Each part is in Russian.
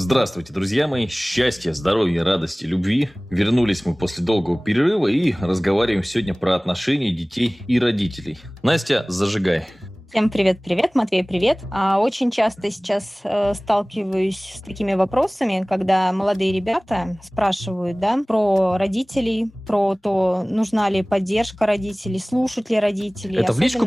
Здравствуйте, друзья мои. Счастья, здоровья, радости, любви. Вернулись мы после долгого перерыва и разговариваем сегодня про отношения детей и родителей. Настя, зажигай. Всем привет-привет, Матвей, привет. А, очень часто сейчас э, сталкиваюсь с такими вопросами, когда молодые ребята спрашивают да, про родителей, про то, нужна ли поддержка родителей, слушать ли родителей. Это в личку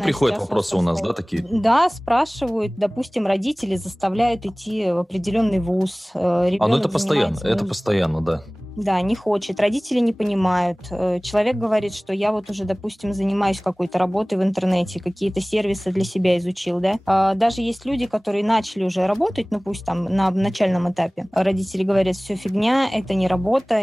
приходят вопросы у нас, да, такие? Да, спрашивают. Допустим, родители заставляют идти в определенный вуз. Э, а, ну это постоянно, это постоянно, да. Да, не хочет, родители не понимают. Э, человек говорит, что я вот уже, допустим, занимаюсь какой-то работой в интернете, какие-то сервисы для себя изучил, да. А даже есть люди, которые начали уже работать, ну пусть там на начальном этапе. Родители говорят, все фигня, это не работа,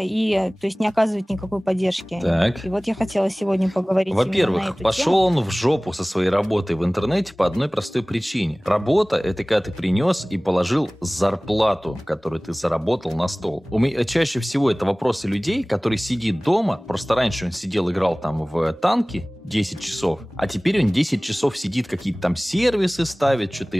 и то есть не оказывают никакой поддержки. Так. И вот я хотела сегодня поговорить. Во-первых, пошел тему. он в жопу со своей работой в интернете по одной простой причине. Работа – это когда ты принес и положил зарплату, которую ты заработал на стол. У меня чаще всего это это вопросы людей, который сидит дома, просто раньше он сидел, играл там в танки 10 часов, а теперь он 10 часов сидит, какие-то там сервисы ставит, что-то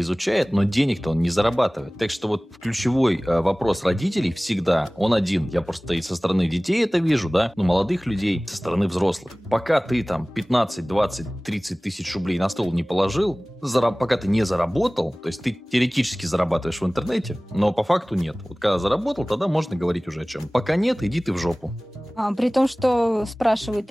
изучает, но денег-то он не зарабатывает. Так что вот ключевой э, вопрос родителей всегда, он один. Я просто и со стороны детей это вижу, да, ну, молодых людей, со стороны взрослых. Пока ты там 15, 20, 30 тысяч рублей на стол не положил, зараб- пока ты не заработал, то есть ты теоретически зарабатываешь в интернете, но по факту нет. Вот когда заработал, тогда можно говорить уже о чем. Пока нет, иди ты в жопу. А, при том, что спрашивают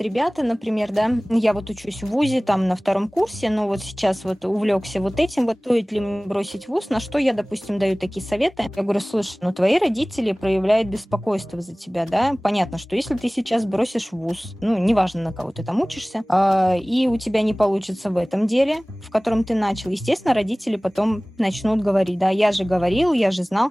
ребята, например, да, я вот учусь в ВУЗе, там на втором курсе, но вот сейчас вот увлекся вот этим, вот стоит ли мне бросить ВУЗ, на что я, допустим, даю такие советы. Я говорю, слушай, ну твои родители проявляют беспокойство за тебя, да, понятно, что если ты сейчас бросишь ВУЗ, ну, неважно, на кого ты там учишься, э, и у тебя не получится в этом деле, в котором ты начал, естественно, родители потом начнут говорить, да, я же говорил, я же знал.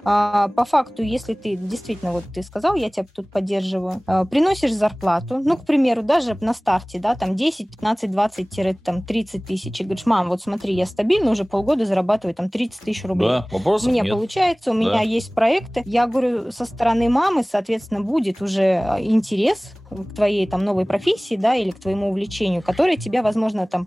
А по факту, если ты действительно, вот ты сказал, я тебя тут поддерживаю, э, приносишь зарплату, ну, к примеру, даже на старте, да, там 10, 15, 20, там 30 тысяч, и говоришь, мам, вот смотри, я стабильно уже полгода зарабатываю там 30 тысяч рублей. Да, вопросов меня нет. получается, у да. меня есть проекты. Я говорю, со стороны мамы, соответственно, будет уже а, интерес к твоей там новой профессии, да, или к твоему увлечению, который тебя, возможно, там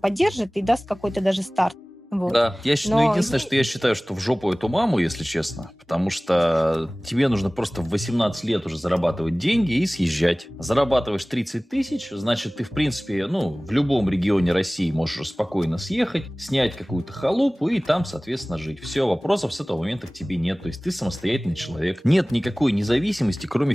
поддержит и даст какой-то даже старт. Вот. Да, я, Но... ну, единственное, что я считаю, что в жопу эту маму, если честно, потому что тебе нужно просто в 18 лет уже зарабатывать деньги и съезжать. Зарабатываешь 30 тысяч, значит, ты, в принципе, ну, в любом регионе России можешь спокойно съехать, снять какую-то халупу и там, соответственно, жить. Все, вопросов с этого момента к тебе нет. То есть ты самостоятельный человек. Нет никакой независимости, кроме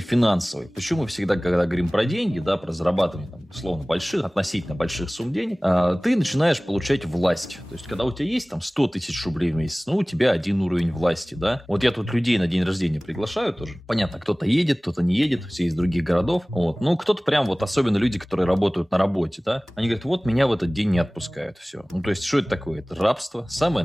финансовой. Почему мы всегда, когда говорим про деньги, да, про зарабатывание, там, условно, больших, относительно больших сумм денег, а, ты начинаешь получать власть. То есть, когда у тебя есть там 100 тысяч рублей в месяц, ну, у тебя один уровень власти, да. Вот я тут людей на день рождения приглашаю тоже. Понятно, кто-то едет, кто-то не едет, все из других городов. Вот. Ну, кто-то прям вот, особенно люди, которые работают на работе, да, они говорят, вот меня в этот день не отпускают, все. Ну, то есть, что это такое? Это рабство, самое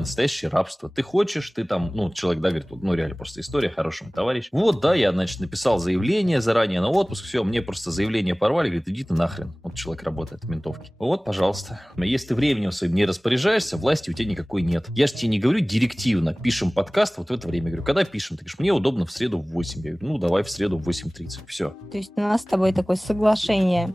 настоящее рабство. Ты хочешь, ты там, ну, человек, да, говорит, ну, реально просто история хорошему товарищ. Вот, да, я, значит, написал заявление заранее на отпуск, все, мне просто заявление порвали, говорит, иди ты нахрен. Вот человек работает в ментовке. Вот, пожалуйста. Если ты временем своим не распоряжаешься, власти у тебя никакой нет. Я же тебе не говорю директивно, пишем подкаст вот в это время. Я говорю, когда пишем? Ты говоришь, мне удобно в среду в 8. Я говорю, ну, давай в среду в 8.30. Все. То есть у нас с тобой такое соглашение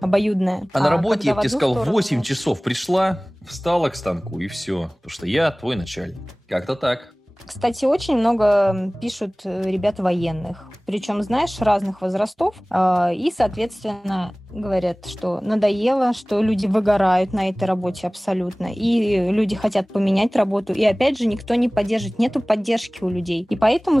обоюдное. А, а на работе я бы тебе сказал, сторону... 8 часов пришла, встала к станку и все. Потому что я твой начальник. Как-то так. Кстати, очень много пишут э, ребят военных, причем, знаешь, разных возрастов, а, и, соответственно, говорят, что надоело, что люди выгорают на этой работе абсолютно, и люди хотят поменять работу, и опять же никто не поддержит, нету поддержки у людей. И поэтому,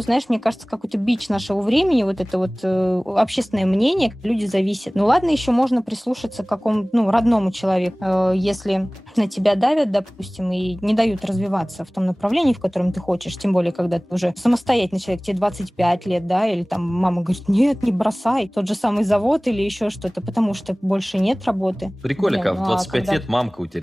знаешь, мне кажется, какой-то бич нашего времени, вот это вот э, общественное мнение, люди зависят. Ну ладно, еще можно прислушаться к какому ну, родному человеку, э, если на тебя давят, допустим, и не дают развиваться в том направлении, в котором ты хочешь, тем более, когда ты уже самостоятельный человек, тебе 25 лет, да, или там мама говорит, нет, не бросай, тот же самый завод или еще что-то, потому что больше нет работы. Прикольно, как в 25 ну, а когда... лет мамка у тебя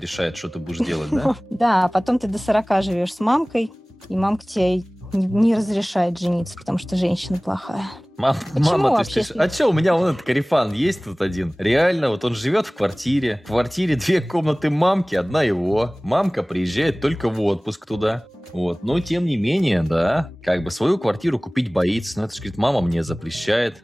решает, что ты будешь делать, да? Да, а потом ты до 40 живешь с мамкой, и мамка тебе не разрешает жениться, потому что женщина плохая. Мам, мама, ты что? А что, у меня вон этот карифан есть тут один. Реально, вот он живет в квартире. В квартире две комнаты мамки, одна его. Мамка приезжает только в отпуск туда. Вот. Но, тем не менее, да, как бы свою квартиру купить боится. Но это же, говорит, мама мне запрещает.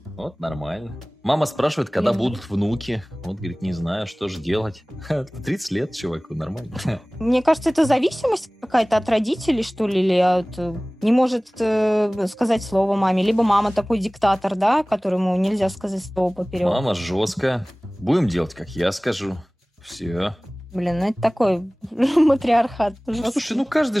Вот нормально. Мама спрашивает, когда mm. будут внуки. Вот, говорит, не знаю, что же делать. 30 лет человеку, нормально. Мне кажется, это зависимость какая-то от родителей, что ли, или от... Э, не может э, сказать слово маме. Либо мама такой диктатор, да, которому нельзя сказать слово поперек. Мама жесткая. Будем делать, как я скажу. Все. Блин, ну это такой матриархат. Жесткий. Слушай, ну каждый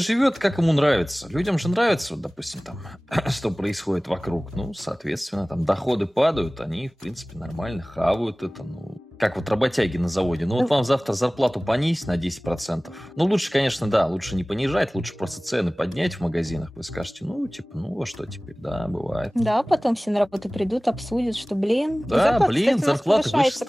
живет, как ему нравится. Людям же нравится, допустим, там, что происходит вокруг. Ну, соответственно, там доходы падают, они, в принципе, нормально хавают это. Ну, как вот работяги на заводе. Ну, вот вам завтра зарплату понизить на 10%. Ну, лучше, конечно, да, лучше не понижать, лучше просто цены поднять в магазинах. Вы скажете, ну, типа, ну, а что теперь? Да, бывает. Да, потом все на работу придут, обсудят, что, блин... Да, зарплата, блин, кстати, зарплаты выше стали.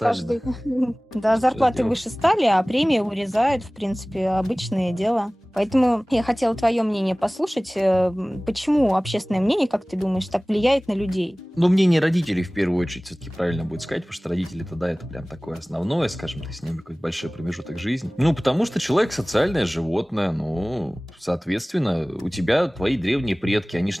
Каждый... Да, зарплаты выше стали, а премии урезают, в принципе, обычное дело. Поэтому я хотела твое мнение послушать. Э, почему общественное мнение, как ты думаешь, так влияет на людей? Ну, мнение родителей в первую очередь все-таки правильно будет сказать, потому что родители тогда это прям такое основное, скажем, ты с ними какой-то большой промежуток жизни. Ну, потому что человек социальное животное, ну, соответственно, у тебя твои древние предки, они же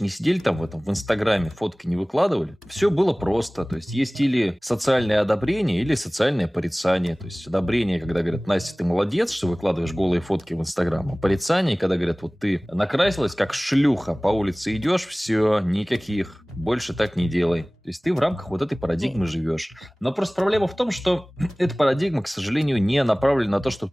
не сидели там в этом, в Инстаграме, фотки не выкладывали. Все было просто, то есть есть или социальное одобрение, или социальное порицание. То есть одобрение, когда говорят, Настя, ты молодец, что выкладываешь голые фотки в Инстаграм, а порицание порицаний, когда говорят, вот ты накрасилась как шлюха, по улице идешь, все, никаких, больше так не делай. То есть ты в рамках вот этой парадигмы живешь. Но просто проблема в том, что эта парадигма, к сожалению, не направлена на то, чтобы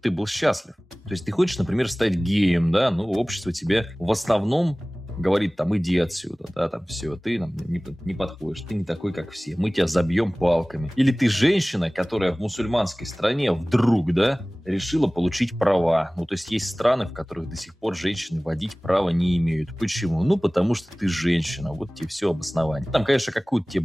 ты был счастлив. То есть ты хочешь, например, стать геем, да, ну, общество тебе в основном говорит там, иди отсюда, да, там все, ты нам не, не подходишь, ты не такой, как все, мы тебя забьем палками. Или ты женщина, которая в мусульманской стране вдруг, да, решила получить права. Ну, то есть есть страны, в которых до сих пор женщины водить права не имеют. Почему? Ну, потому что ты женщина, вот тебе все обоснование. Там, конечно, какую-то тебе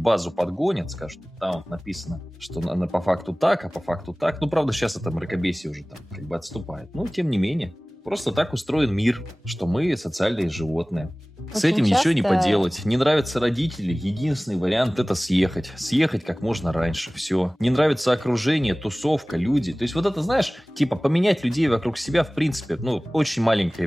базу подгонят, скажут, там написано, что она по факту так, а по факту так. Ну, правда, сейчас это мракобесие уже там как бы отступает. Но, тем не менее, Просто так устроен мир, что мы социальные животные. Очень С этим часто... ничего не поделать. Не нравятся родители, единственный вариант это съехать. Съехать как можно раньше. Все. Не нравится окружение, тусовка, люди. То есть вот это, знаешь, типа поменять людей вокруг себя, в принципе, ну, очень маленькая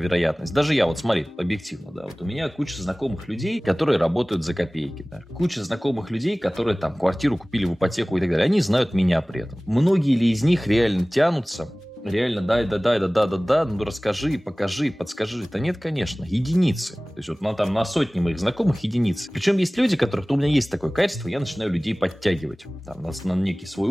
вероятность. Даже я, вот смотри, объективно, да, вот у меня куча знакомых людей, которые работают за копейки, да. Куча знакомых людей, которые там квартиру купили в ипотеку и так далее. Они знают меня при этом. Многие ли из них реально тянутся реально дай, да, дай, да, да, да, да, ну расскажи, покажи, подскажи. Да нет, конечно, единицы. То есть вот на, там, на сотни моих знакомых единицы. Причем есть люди, которых, ну, у меня есть такое качество, я начинаю людей подтягивать там, на, на некий свой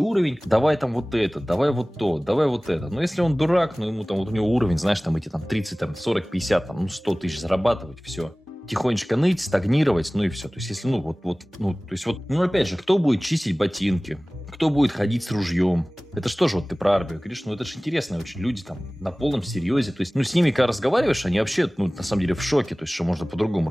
уровень. Давай там вот это, давай вот то, давай вот это. Но если он дурак, ну ему там, вот у него уровень, знаешь, там эти там 30, там 40, 50, там, ну 100 тысяч зарабатывать, все тихонечко ныть, стагнировать, ну и все. То есть, если, ну, вот, вот, ну, то есть, вот, ну, опять же, кто будет чистить ботинки? Кто будет ходить с ружьем? Это что же вот ты про армию говоришь? Ну, это же интересно очень. Люди там на полном серьезе. То есть, ну, с ними, когда разговариваешь, они вообще, ну, на самом деле, в шоке. То есть, что можно по-другому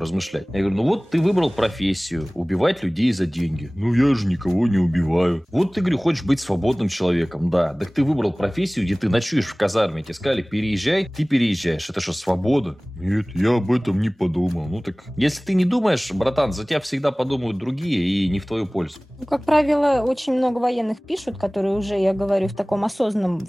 размышлять. Я говорю, ну, вот ты выбрал профессию. Убивать людей за деньги. Ну, я же никого не убиваю. Вот ты, говорю, хочешь быть свободным человеком. Да. Так ты выбрал профессию, где ты ночуешь в казарме. Тебе сказали, переезжай, ты переезжаешь. Это что, свобода? Нет, я об этом не подумал. Ну, так, если ты не думаешь, братан, за тебя всегда подумают другие и не в твою пользу. Ну, как правило, очень много военных пишут, которые уже, я говорю, в таком осознанном,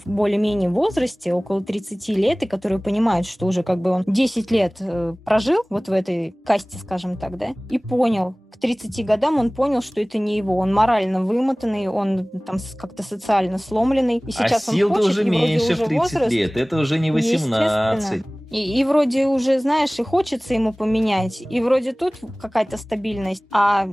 более-менее возрасте, около 30 лет, и которые понимают, что уже как бы он 10 лет э, прожил вот в этой касте, скажем так, да, и понял, к 30 годам он понял, что это не его. Он морально вымотанный, он там как-то социально сломленный. И а сейчас а сил он хочет, уже меньше в 30 возраст, лет, это уже не 18. И, и вроде уже, знаешь, и хочется ему поменять, и вроде тут какая-то стабильность, а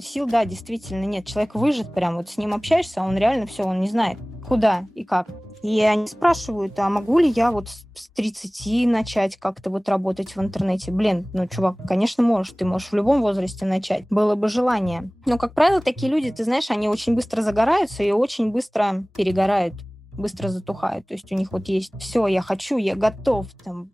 сил, да, действительно нет. Человек выжит прям, вот с ним общаешься, а он реально все, он не знает, куда и как. И они спрашивают, а могу ли я вот с 30 начать как-то вот работать в интернете? Блин, ну, чувак, конечно, можешь. Ты можешь в любом возрасте начать. Было бы желание. Но, как правило, такие люди, ты знаешь, они очень быстро загораются и очень быстро перегорают быстро затухают. То есть у них вот есть все, я хочу, я готов. Там,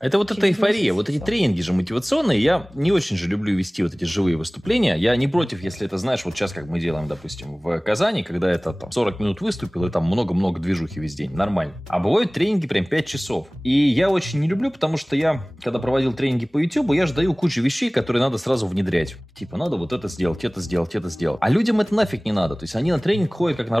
это вот эта эйфория, вот эти тренинги же мотивационные. Я не очень же люблю вести вот эти живые выступления. Я не против, если это, знаешь, вот сейчас, как мы делаем, допустим, в Казани, когда это там 40 минут выступил, и там много-много движухи весь день. Нормально. А бывают тренинги прям 5 часов. И я очень не люблю, потому что я, когда проводил тренинги по YouTube, я же даю кучу вещей, которые надо сразу внедрять. Типа, надо вот это сделать, это сделать, это сделать. А людям это нафиг не надо. То есть они на тренинг ходят как на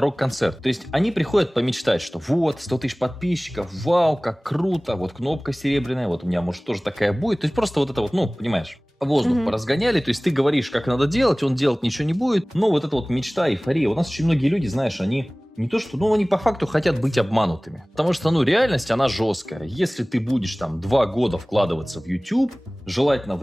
рок-концерт. То есть они приходят помечтать, что вот, 100 тысяч подписчиков, вау, как круто, вот кнопка серебряная, вот у меня, может, тоже такая будет. То есть просто вот это вот, ну, понимаешь, воздух mm-hmm. поразгоняли, то есть ты говоришь, как надо делать, он делать ничего не будет, но вот эта вот мечта, эйфория. У нас очень многие люди, знаешь, они не то что, ну, они по факту хотят быть обманутыми. Потому что, ну, реальность, она жесткая. Если ты будешь там два года вкладываться в YouTube, желательно в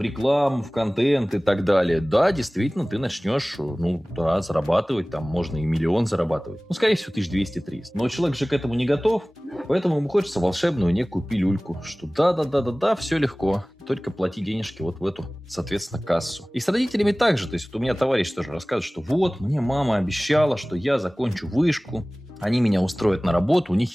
рекламу, в контент и так далее, да, действительно, ты начнешь, ну, да, зарабатывать, там, можно и миллион зарабатывать. Ну, скорее всего, 1200-300. Но человек же к этому не готов, поэтому ему хочется волшебную некую пилюльку, что да-да-да-да-да, все легко только плати денежки вот в эту, соответственно, кассу. И с родителями также. То есть вот у меня товарищ тоже рассказывает, что вот, мне мама обещала, что я закончу вышку, они меня устроят на работу, у них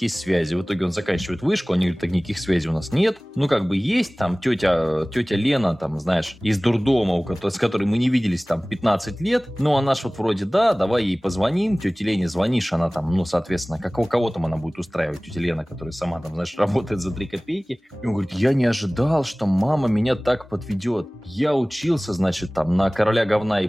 есть связи. В итоге он заканчивает вышку, они говорят, так никаких связей у нас нет. Ну, как бы есть, там тетя, тетя Лена, там, знаешь, из дурдома, с которой мы не виделись там 15 лет, ну, она ж вот вроде, да, давай ей позвоним, тете Лене звонишь, она там, ну, соответственно, как, кого там она будет устраивать, тетя Лена, которая сама там, знаешь, работает за 3 копейки. И он говорит, я не ожидал, что мама меня так подведет. Я учился, значит, там, на короля говна и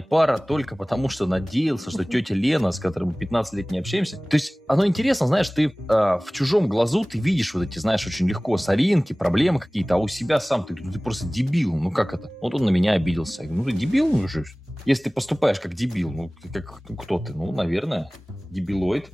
пара только потому, что надеялся, что тетя Лена, с которой мы 15 лет не общаемся, то есть оно интересно, знаешь, ты э, в чужом глазу ты видишь вот эти, знаешь, очень легко соринки, проблемы какие-то, а у себя сам ты, ты просто дебил. Ну как это? Вот он на меня обиделся. Я говорю, ну ты дебил, ну же. Если ты поступаешь как дебил, ну как, ну, кто ты? Ну, наверное, дебилоид.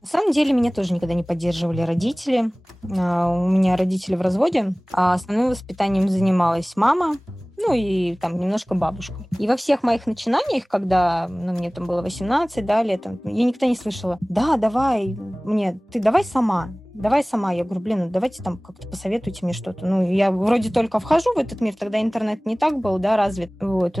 На самом деле меня тоже никогда не поддерживали родители. А, у меня родители в разводе, а основным воспитанием занималась мама ну и там немножко бабушка. И во всех моих начинаниях, когда ну, мне там было 18, да, летом, я никогда не слышала, да, давай, мне, ты давай сама, давай сама. Я говорю, блин, ну давайте там как-то посоветуйте мне что-то. Ну, я вроде только вхожу в этот мир, тогда интернет не так был, да, развит. Вот. У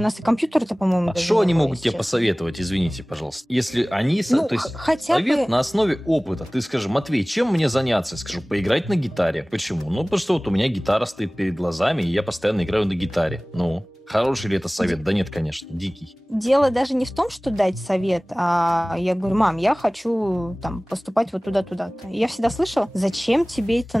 нас и компьютер-то, по-моему, А что они могут тебе посоветовать, извините, пожалуйста? Если они, ну, то есть хотя совет бы... на основе опыта. Ты скажи, Матвей, чем мне заняться? Я скажу, поиграть на гитаре. Почему? Ну, потому что вот у меня гитара стоит перед глазами, и я постоянно играю на гитаре. Ну, Хороший ли это совет? Да нет, конечно, дикий. Дело даже не в том, что дать совет, а я говорю, мам, я хочу там поступать вот туда-туда-то. Я всегда слышала, зачем тебе это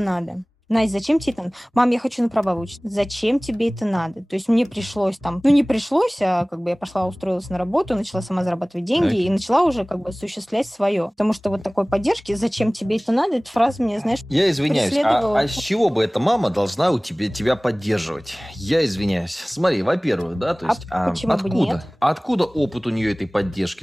надо? Настя, зачем тебе это? Мам, я хочу на права выучиться. Зачем тебе это надо? То есть мне пришлось там, ну не пришлось, а как бы я пошла, устроилась на работу, начала сама зарабатывать деньги так. и начала уже как бы осуществлять свое. Потому что вот такой поддержки, зачем тебе это надо, эта фраза мне, знаешь, Я извиняюсь, а, а с чего бы эта мама должна у тебя, тебя поддерживать? Я извиняюсь. Смотри, во-первых, да, то а есть а, а откуда? Откуда опыт у нее этой поддержки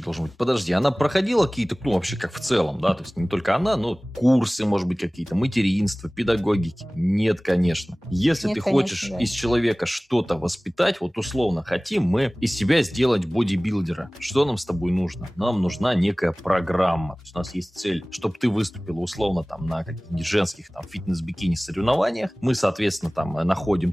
должен быть? Подожди, она проходила какие-то, ну вообще как в целом, да, то есть не только она, но курсы, может быть, какие-то, материнство, педагогики политики? Нет, конечно. Если Нет, ты конечно, хочешь да. из человека что-то воспитать, вот условно хотим мы из себя сделать бодибилдера. Что нам с тобой нужно? Нам нужна некая программа. То есть у нас есть цель, чтобы ты выступил условно там на каких-нибудь женских там фитнес-бикини соревнованиях. Мы, соответственно, там находим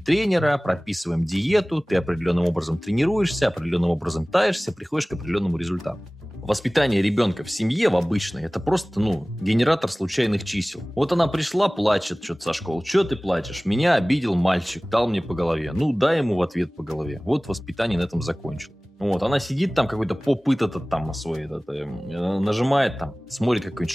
тренера, прописываем диету, ты определенным образом тренируешься, определенным образом таешься, приходишь к определенному результату воспитание ребенка в семье, в обычной, это просто, ну, генератор случайных чисел. Вот она пришла, плачет что-то со школы. Что ты плачешь? Меня обидел мальчик, дал мне по голове. Ну, дай ему в ответ по голове. Вот воспитание на этом закончил. Вот, она сидит там, какой-то поп этот там свой, этот, э, нажимает там, смотрит какой-нибудь,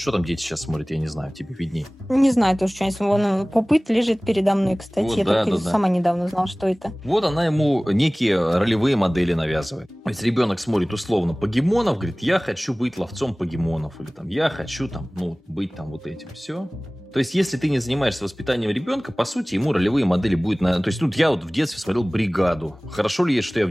что там дети сейчас смотрят, я не знаю, тебе видней. Не знаю тоже, что нибудь вон попыт лежит передо мной, кстати, вот, я да, только да, сама да. недавно узнала, что это. Вот она ему некие ролевые модели навязывает. То есть ребенок смотрит условно погемонов, говорит, я хочу быть ловцом погемонов, или там, я хочу там, ну, быть там вот этим, все. То есть, если ты не занимаешься воспитанием ребенка, по сути, ему ролевые модели будет на... То есть, ну, я вот в детстве смотрел «Бригаду». Хорошо ли есть, что я в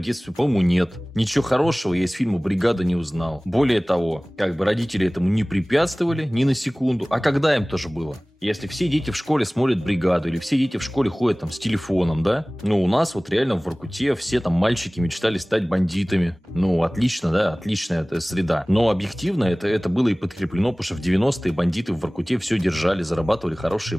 детстве, по-моему, нет. Ничего хорошего я из фильма «Бригада» не узнал. Более того, как бы родители этому не препятствовали ни на секунду. А когда им тоже было? Если все дети в школе смотрят «Бригаду», или все дети в школе ходят там с телефоном, да? Ну, у нас вот реально в Воркуте все там мальчики мечтали стать бандитами. Ну, отлично, да, отличная эта среда. Но объективно это, это было и подкреплено, потому что в 90-е бандиты в Воркуте все держали, зарабатывали хорошие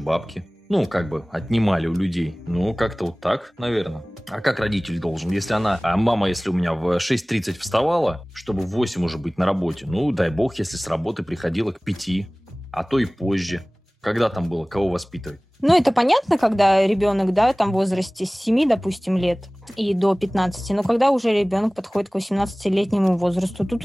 бабки. Ну, как бы отнимали у людей. Ну, как-то вот так, наверное. А как родитель должен? Если она... А мама, если у меня в 6.30 вставала, чтобы в 8 уже быть на работе, ну, дай бог, если с работы приходила к 5, а то и позже. Когда там было? Кого воспитывать? Ну, это понятно, когда ребенок, да, там в возрасте с 7, допустим, лет и до 15, но когда уже ребенок подходит к 18-летнему возрасту, тут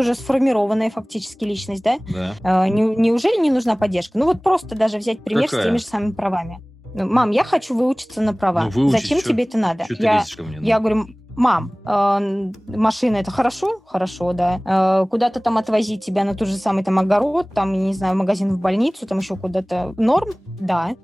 уже сформированная фактически личность, да? Да. А, не, неужели не нужна поддержка? Ну, вот просто даже взять пример Какая? с теми же самыми правами. Ну, мам, я хочу выучиться на права. Ну, выучить, Зачем что, тебе это надо? я, мне, я говорю, мам, э, машина это хорошо? Хорошо, да. Э, куда-то там отвозить тебя на тот же самый там огород, там, не знаю, магазин в больницу, там еще куда-то. Норм? Да.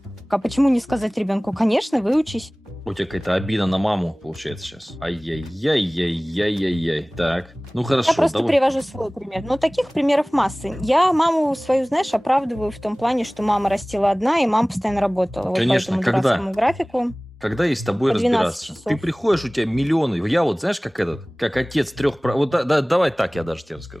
А почему не сказать ребенку, конечно, выучись? У тебя какая-то обида на маму получается сейчас. Ай-яй-яй-яй-яй-яй-яй. Так, ну хорошо. Я просто давай. привожу свой пример. Но таких примеров массы. Я маму свою, знаешь, оправдываю в том плане, что мама растила одна, и мама постоянно работала. Конечно, вот по этому когда? графику. Когда есть с тобой По 12 разбираться? часов. Ты приходишь, у тебя миллионы. Я вот, знаешь, как этот, как отец трех... про- Вот да- да- давай так я даже тебе расскажу.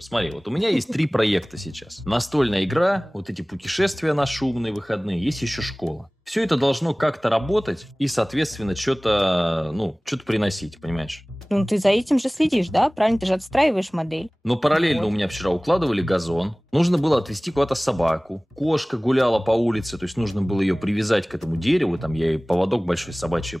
Смотри, вот у меня есть три проекта сейчас. Настольная игра, вот эти путешествия на шумные выходные, есть еще школа. Все это должно как-то работать и, соответственно, что-то, ну, что-то приносить, понимаешь? Ну, ты за этим же следишь, да? Правильно, ты же отстраиваешь модель. Но параллельно Вот. у меня вчера укладывали газон. Нужно было отвезти куда-то собаку. Кошка гуляла по улице, то есть нужно было ее привязать к этому дереву. Там я ей поводок большой собачий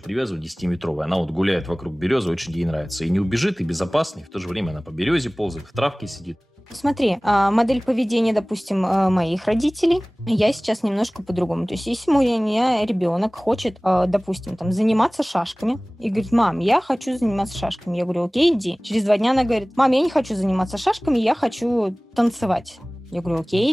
привязываю, 10-метровый. Она вот гуляет вокруг березы, очень ей нравится. И не убежит, и безопасно, и в то же время она по березе ползает, в травке сидит. Смотри, а, модель поведения, допустим, а, моих родителей, я сейчас немножко по-другому. То есть, если мой у меня ребенок хочет, а, допустим, там, заниматься шашками, и говорит, мам, я хочу заниматься шашками. Я говорю, окей, иди. Через два дня она говорит, мам, я не хочу заниматься шашками, я хочу танцевать. Я говорю, окей,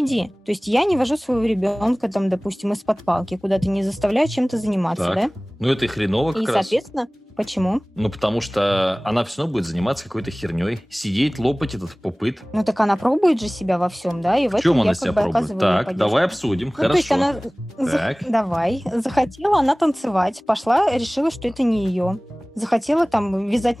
иди. То есть я не вожу своего ребенка, там, допустим, из-под палки, куда-то не заставляю чем-то заниматься, Так. да? Ну, это и хреново как И, раз. соответственно, почему? Ну, потому что она все равно будет заниматься какой-то херней. Сидеть, лопать этот попыт. Ну, так она пробует же себя во всем, да? И в, В чем она себя пробует? Так, давай обсудим. Ну, Хорошо. то есть она... за- Так. Давай. Захотела она танцевать, пошла, решила, что это не ее. Захотела там вязать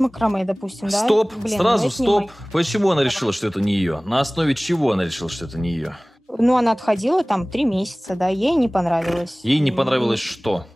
макраме, допустим, да? Стоп, Блин, сразу ну, не стоп. Почему она решила, что это не ее? На основе чего она решила, что это не ее? Ну, она отходила там три месяца, да, ей не понравилось. Ей не понравилось что?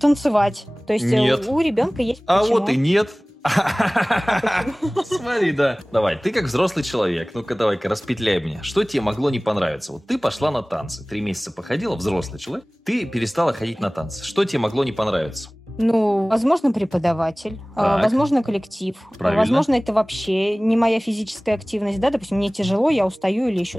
Танцевать. То есть э, Нет. у ребенка есть А почему. вот и нет. Смотри, да. Давай, ты как взрослый человек, ну-ка давай-ка распетляй мне. Что тебе могло не понравиться? Вот ты пошла на танцы, три месяца походила, взрослый человек, ты перестала ходить на танцы. Что тебе могло не понравиться? Ну, возможно, преподаватель, а, Так. возможно, коллектив. Правильно. Возможно, это вообще не моя физическая активность, да, допустим, мне тяжело, я устаю или еще,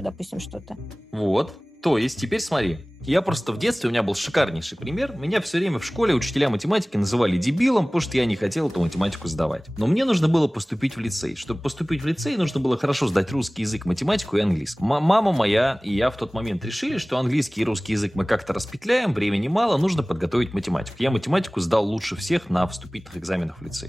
допустим, что-то. Вот. То есть, теперь смотри. Я просто в детстве, у меня был шикарнейший пример. Меня все время в школе учителя математики называли дебилом, потому что я не хотел эту математику сдавать. Но мне нужно было поступить в лицей. Чтобы поступить в лицей, нужно было хорошо сдать русский язык, математику и английский. М- мама моя и я в тот момент решили, что английский и русский язык мы как-то распетляем, времени мало, нужно подготовить математику. Я математику сдал лучше всех на вступительных экзаменах в лицей.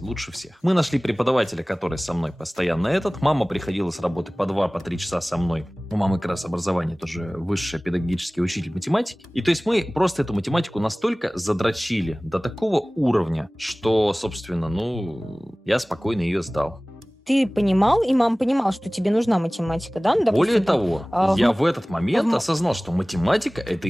Лучше всех. Мы нашли преподавателя, который со мной постоянно этот. Мама приходила с работы по два, по три часа со мной. У мамы как раз образование тоже высшее педагогический учитель математики. И то есть мы просто эту математику настолько задрочили до такого уровня, что, собственно, ну, я спокойно ее сдал. Ты понимал, и мама понимала, что тебе нужна математика, да? Ну, допустим, Более там, того, а, я в- в этот момент в- осознал, что математика это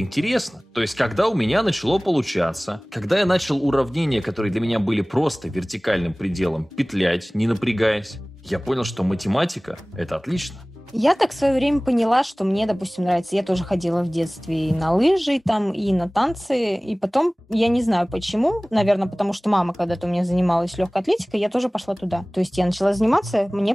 интересно. То есть, когда у меня начало получаться, когда я начал уравнения, которые для меня были просто вертикальным пределом, петлять, не напрягаясь, я понял, что математика это отлично. Я так в свое время поняла, что мне, допустим, нравится. Я тоже ходила в детстве и на лыжи, там, и на танцы. И потом, я не знаю почему, наверное, потому что мама когда-то у меня занималась легкой атлетикой, я тоже пошла туда. То есть я начала заниматься, мне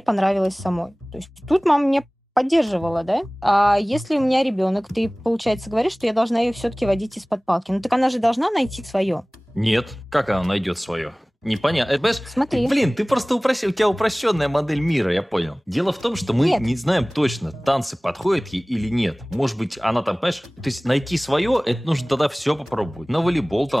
понравилось самой. То есть тут мама мне поддерживала, да? А если у меня ребенок, ты, получается, говоришь, что я должна ее все-таки водить из-под палки. Ну так она же должна найти свое. Нет, как она найдет свое? Непонятно. Это, Смотри. Блин, ты просто упросил, у тебя упрощенная модель мира, я понял. Дело в том, что мы Нет. не знаем точно, танцы подходят ей или нет. Может быть, она там, понимаешь, то есть найти свое, это нужно тогда все попробовать. На волейбол-то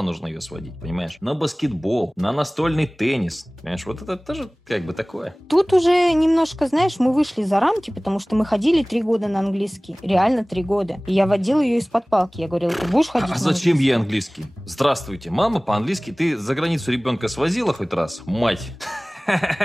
нужно ее сводить, понимаешь? На баскетбол, на настольный теннис, понимаешь? Вот это тоже как бы такое. Тут уже немножко, знаешь, мы вышли за рамки, потому что мы ходили три года на английский. Реально три года. И я водила ее из-под палки. Я говорила, ты будешь ходить А зачем английский?» ей английский? Здравствуйте, мама по-английски, ты за границу ребенка свозила хоть раз? Мать.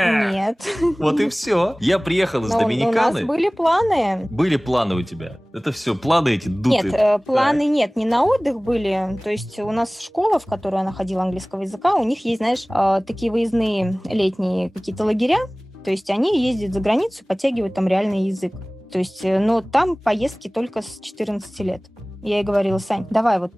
Нет. Вот и все. Я приехал из Но у нас Доминиканы. были планы. Были планы у тебя. Это все, планы эти дутые. Нет, э, планы нет, не на отдых были. То есть у нас школа, в которую она ходила английского языка, у них есть, знаешь, э, такие выездные летние какие-то лагеря. То есть они ездят за границу, подтягивают там реальный язык. То есть, э, но там поездки только с 14 лет. Я ей говорила, Сань, давай вот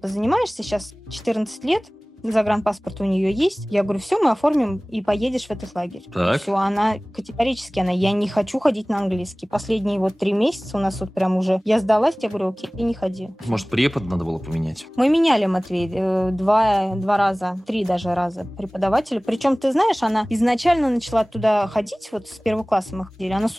позанимаешься сейчас 14 лет, загранпаспорт у нее есть. Я говорю, все, мы оформим и поедешь в этот лагерь. Так. Все, она категорически, она, я не хочу ходить на английский. Последние вот три месяца у нас вот прям уже, я сдалась, я говорю, окей, не ходи. Может, препод надо было поменять? Мы меняли, Матвей, э, два, два раза, три даже раза преподавателя. Причем, ты знаешь, она изначально начала туда ходить, вот с первого класса мы ходили, она с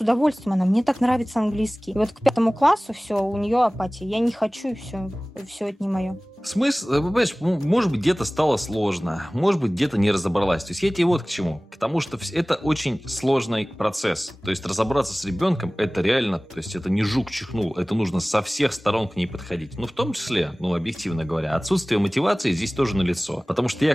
удовольствием, она, мне так нравится английский. И вот к пятому классу все, у нее апатия. Я не хочу, и все, все это не мое. Смысл, э, понимаешь, может быть, где-то стало сложно, может быть, где-то не разобралась. То есть я тебе вот к чему. К тому, что это очень сложный процесс. То есть разобраться с ребенком, это реально, то есть это не жук чихнул, это нужно со всех сторон к ней подходить. Ну, в том числе, ну, объективно говоря, отсутствие мотивации здесь тоже налицо. Потому что я,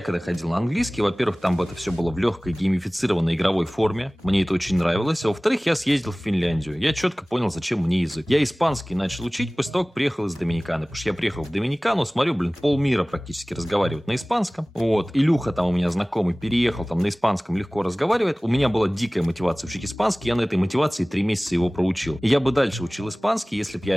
когда ходил на английский, во-первых, там это все было в легкой геймифицированной игровой форме. Мне это очень нравилось. А во-вторых, я съездил в Финляндию. Я четко понял, зачем мне язык. Я испанский начал учить после того, как приехал из Доминиканы. Потому что я приехал в Доминикану, смотрю, блин, полмира практически разговаривают на испанском. Вот. Илюха там у меня знакомый переехал там на испанском, легко разговаривает. У меня была дикая мотивация учить испанский. Я на этой мотивации три месяца его проучил. Я бы дальше учил испанский, если бы я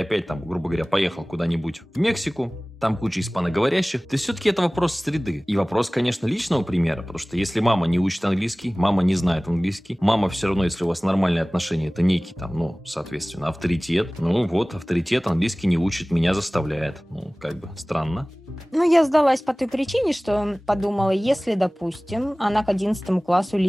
опять там, грубо говоря, поехал куда-нибудь в Мексику, там куча испаноговорящих. То все-таки это вопрос среды. И вопрос, конечно, личного примера, потому что если мама не учит английский, мама не знает английский, мама все равно, если у вас нормальные отношения, это некий там, ну, соответственно, авторитет. Ну вот, авторитет английский не учит, меня заставляет. Ну, как бы странно. Ну, я сдалась по той причине, что подумала, если, допустим, она к 11 классу или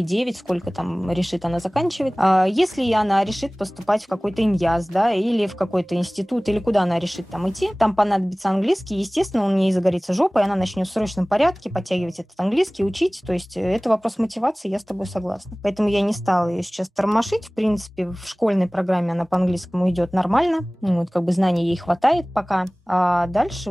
9, сколько там решит она заканчивать, а если она решит поступать в какой-то иньяз, да, или в какой-то институт, или куда она решит там идти, там понадобится английский, естественно, он не загорится жопой, она начнет в срочном порядке подтягивать этот английский, учить, то есть э, это вопрос мотивации, я с тобой согласна. Поэтому я не стала ее сейчас тормошить, в принципе, в школьной программе она по английскому идет нормально, ну, вот как бы знаний ей хватает пока, а дальше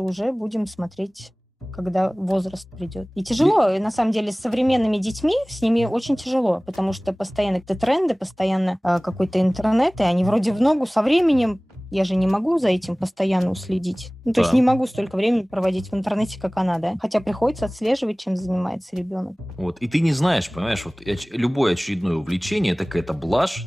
уже будем смотреть когда возраст придет. И тяжело, и, на самом деле, с современными детьми, с ними очень тяжело, потому что постоянно это тренды, постоянно э, какой-то интернет, и они вроде в ногу со временем я же не могу за этим постоянно уследить. Ну, то да. есть не могу столько времени проводить в интернете, как она, да? Хотя приходится отслеживать, чем занимается ребенок. Вот, и ты не знаешь, понимаешь, вот любое очередное увлечение, это какая-то блажь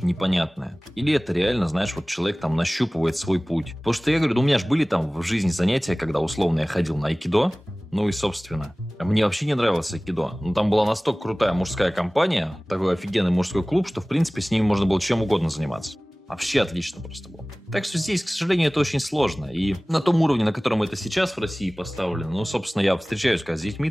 непонятная. Или это реально, знаешь, вот человек там нащупывает свой путь. Потому что я говорю, ну, у меня же были там в жизни занятия, когда условно я ходил на айкидо, ну и, собственно, мне вообще не нравилось айкидо. Ну, там была настолько крутая мужская компания, такой офигенный мужской клуб, что, в принципе, с ними можно было чем угодно заниматься. Вообще отлично просто было. Так что здесь, к сожалению, это очень сложно. И на том уровне, на котором это сейчас в России поставлено, ну, собственно, я встречаюсь как с детьми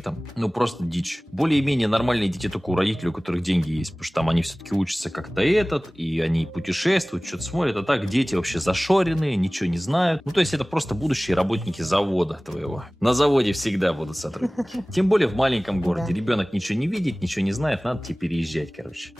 там, ну, просто дичь. Более-менее нормальные дети только у родителей, у которых деньги есть, потому что там они все-таки учатся как-то этот, и они путешествуют, что-то смотрят, а так дети вообще зашоренные, ничего не знают. Ну, то есть это просто будущие работники завода твоего. На заводе всегда будут сотрудники. Тем более в маленьком городе. Ребенок ничего не видит, ничего не знает, надо тебе переезжать, короче.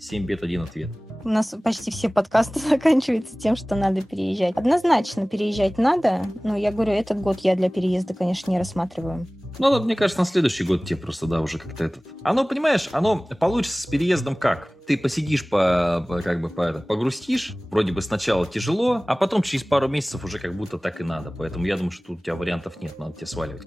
7 бед, один ответ. У нас почти все подкасты заканчиваются тем, что надо переезжать. Однозначно переезжать надо, но я говорю, этот год я для переезда, конечно, не рассматриваю. Ну, мне кажется, на следующий год тебе просто, да, уже как-то этот... Оно, понимаешь, оно получится с переездом как? Ты посидишь, по, по как бы, по, это, погрустишь, вроде бы сначала тяжело, а потом через пару месяцев уже как будто так и надо. Поэтому я думаю, что тут у тебя вариантов нет, надо тебе сваливать,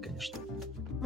конечно.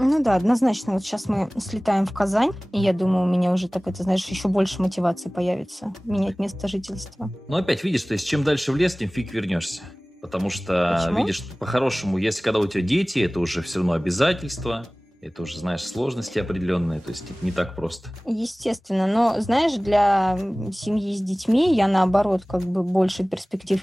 Ну да, однозначно. Вот сейчас мы слетаем в Казань, и я думаю, у меня уже так это, знаешь, еще больше мотивации появится менять место жительства. Но опять видишь, то есть чем дальше в лес, тем фиг вернешься. Потому что, Почему? видишь, по-хорошему, если когда у тебя дети, это уже все равно обязательство, это уже, знаешь, сложности определенные, то есть это не так просто. Естественно, но, знаешь, для семьи с детьми я, наоборот, как бы больше перспектив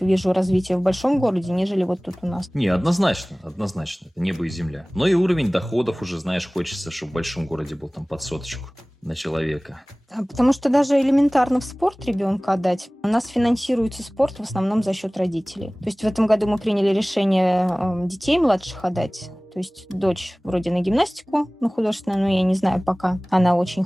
вижу развития в большом городе, нежели вот тут у нас. Не, однозначно, однозначно, это небо и земля. Но и уровень доходов уже, знаешь, хочется, чтобы в большом городе был там под соточку на человека. А потому что даже элементарно в спорт ребенка отдать. У нас финансируется спорт в основном за счет родителей. То есть в этом году мы приняли решение эм, детей младших отдать то есть дочь вроде на гимнастику, на художественную, но я не знаю пока. Она очень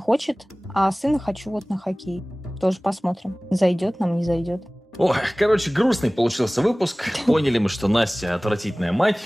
хочет, а сына хочу вот на хоккей. Тоже посмотрим, зайдет нам, не зайдет. Ой, короче, грустный получился выпуск. Поняли мы, что Настя отвратительная мать.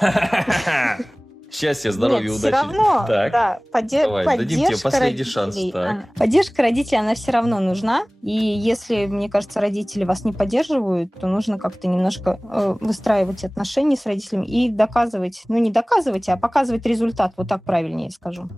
Счастья, здоровья, Нет, удачи. Все равно, так. да, подде- Давай, поддержка дадим тебе последний шанс. Так. Поддержка родителей, она все равно нужна. И если, мне кажется, родители вас не поддерживают, то нужно как-то немножко э, выстраивать отношения с родителями и доказывать, ну не доказывать, а показывать результат, вот так правильнее скажу.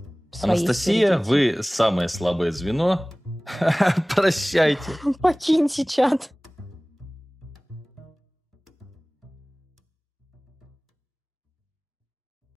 Анастасия, вы самое слабое звено. Прощайте. Покиньте чат.